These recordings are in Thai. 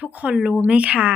ทุกคนรู้ไหมคะ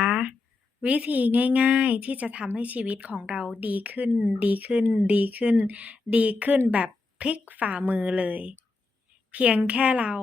วิธีง่ายๆที่จะทำให้ชีวิตของเราดีขึ้น ดีขึ้น ดีขึ้น ดีขึ้นแบบพลิกฝ่ามือเลย เพียงแค่เรา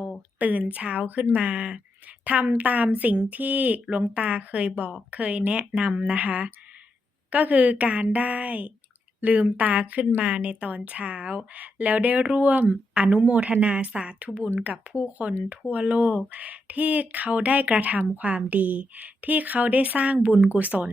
ตื่นเช้าขึ้นมาทำตามสิ่งที่หลวงตาเคยบอกเคยแนะนำนะคะ ก็คือการได้ ลืมตาขึ้นมาในตอนเช้า แล้วได้ร่วมอนุโมทนาสาธุบุญกับผู้คนทั่วโลก ที่เขาได้กระทำความดี ที่เขาได้สร้างบุญกุศล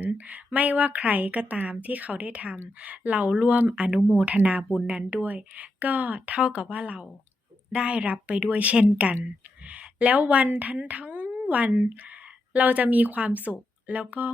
ไม่ว่าใครก็ตามที่เขาได้ทำเราร่วมอนุโมทนาบุญนั้นด้วย ก็เท่ากับว่าเราได้รับไปด้วยเช่นกัน แล้ววันทั้นทั้งวัน เราจะมีความสุขแล้วก็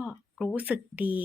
รู้สึกดี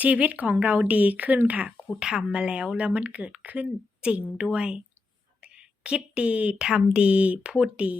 ชีวิตของเราดีขึ้นค่ะครูทำมาแล้วแล้วมันเกิดขึ้นจริงด้วย คิดดีทำดี พูดดี